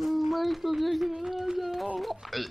うまいこできないだろう。はい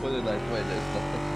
これでい、これ、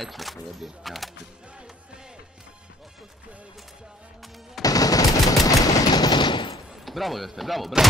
headshot ovdje. Ja. Bravo Jospe, bravo, bravo.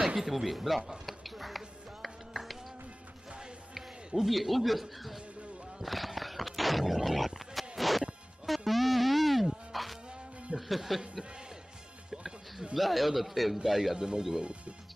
Ne, kitim ubije, bravo. Ubije, ubije. Da, je onda CS gajga, ne mogu ga uspjeti.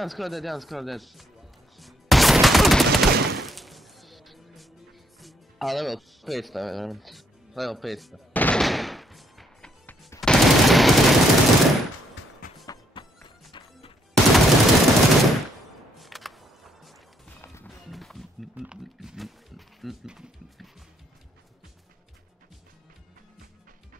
Jedan skoro dead, jedan skoro dead. A, level 500, level, level 500.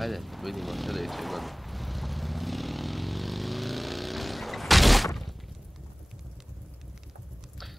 Ajde, vidimo sljedeće godine.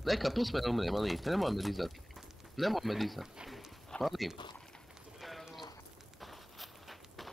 Neka, pust me da umrem, ali nemoj me dizat. Nemoj me dizat. Molim.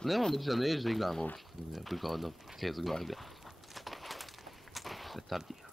Nemoj me dizat, neću da igram uopšte. Koliko ono, CS gvarde. Retardija.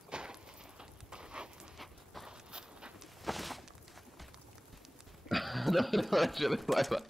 No, će me vajbat.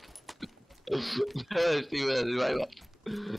Ne možeš ti mene.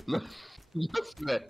No, no sve,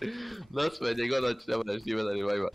no sve, njegov noć ne možeš ti mene vajbat.